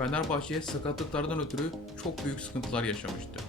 Fenerbahçe sakatlıklardan ötürü çok büyük sıkıntılar yaşamıştı.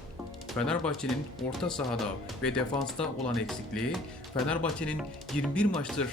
Fenerbahçe'nin orta sahada ve defansta olan eksikliği, Fenerbahçe'nin 21 maçtır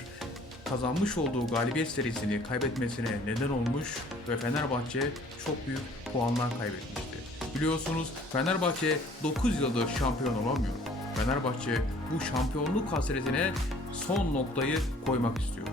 kazanmış olduğu galibiyet serisini kaybetmesine neden olmuş ve Fenerbahçe çok büyük puanlar kaybetmişti. Biliyorsunuz Fenerbahçe 9 yıldır şampiyon olamıyor. Fenerbahçe bu şampiyonluk hasretine son noktayı koymak istiyor.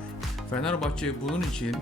Fenerbahçe bunun için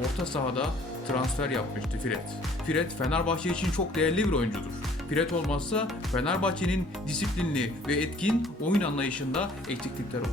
orta sahada transfer yapmıştı Fred. Fred Fenerbahçe için çok değerli bir oyuncudur. Fred olmazsa Fenerbahçe'nin disiplinli ve etkin oyun anlayışında eksiklikler olur.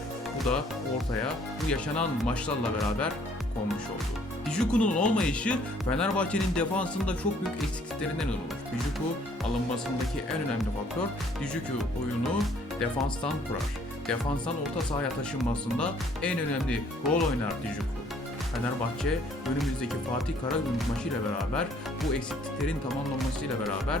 Bu da ortaya bu yaşanan maçlarla beraber konmuş oldu. Dijuku'nun olmayışı Fenerbahçe'nin defansında çok büyük eksikliklerinden olur. Dijuku alınmasındaki en önemli faktör Dijuku oyunu defanstan kurar. Defanstan orta sahaya taşınmasında en önemli rol oynar Dijuku. Fenerbahçe önümüzdeki Fatih Karagümrük maçıyla beraber bu eksikliklerin tamamlanmasıyla beraber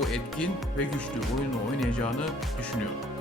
o etkin ve güçlü oyunu oynayacağını düşünüyorum.